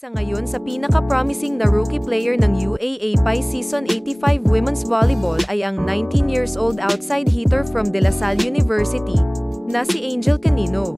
Isa ngayon sa pinaka-promising na rookie player ng UAA PAI Season 85 Women's Volleyball ay ang 19 years old outside hitter from De La Salle University, na si Angel Canino.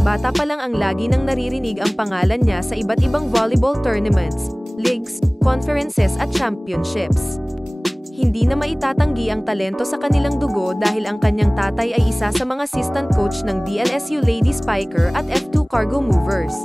Bata pa lang ang lagi nang naririnig ang pangalan niya sa iba't ibang volleyball tournaments, leagues, conferences at championships. Hindi na maitatanggi ang talento sa kanilang dugo dahil ang kanyang tatay ay isa sa mga assistant coach ng DLSU Lady Spiker at F2 Cargo Movers.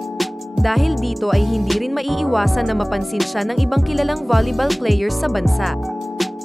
Dahil dito ay hindi rin maiiwasan na mapansin siya ng ibang kilalang volleyball players sa bansa.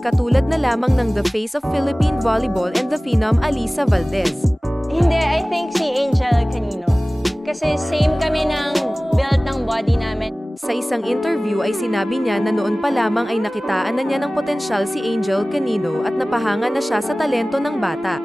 Katulad na lamang ng the face of Philippine volleyball and the phenom Alisa Valdez. Hindi, I think si Angel Canino. Kasi same Sa isang interview ay sinabi niya na noon pa lamang ay nakitaan na niya ng potensyal si Angel Canino at napahanga na siya sa talento ng bata.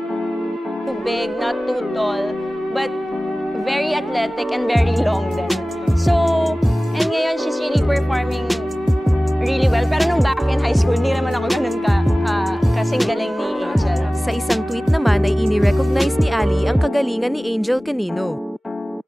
Too big, not too tall, but very athletic and very long din. So, and ngayon she's really performing really well. Pero nung back in high school, hindi naman ako ganun ka, uh, kasing galing ni Angel. Sa isang tweet naman ay ini-recognize ni Ali ang kagalingan ni Angel Canino.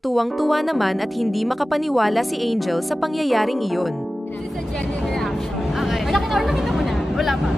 Tuwang-tuwa naman at hindi makapaniwala si Angel sa pangyayaring iyon. This is a genuine reaction. Okay. Wala kita, or nakita mo na? Wala pa.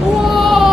Wow!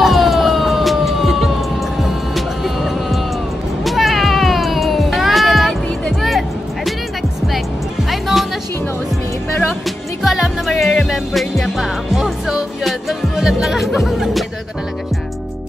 I tweeted But I didn't expect. I know na she knows me, pero hindi ko alam na mariremember niya pa ako. So, yun, nagugulat lang ako. Idol ko talaga siya.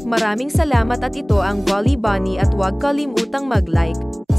Maraming salamat at ito ang Volley Bunny at huwag kalimutang mag-like,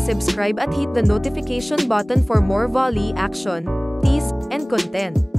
subscribe at hit the notification button for more volley action, tease, and content.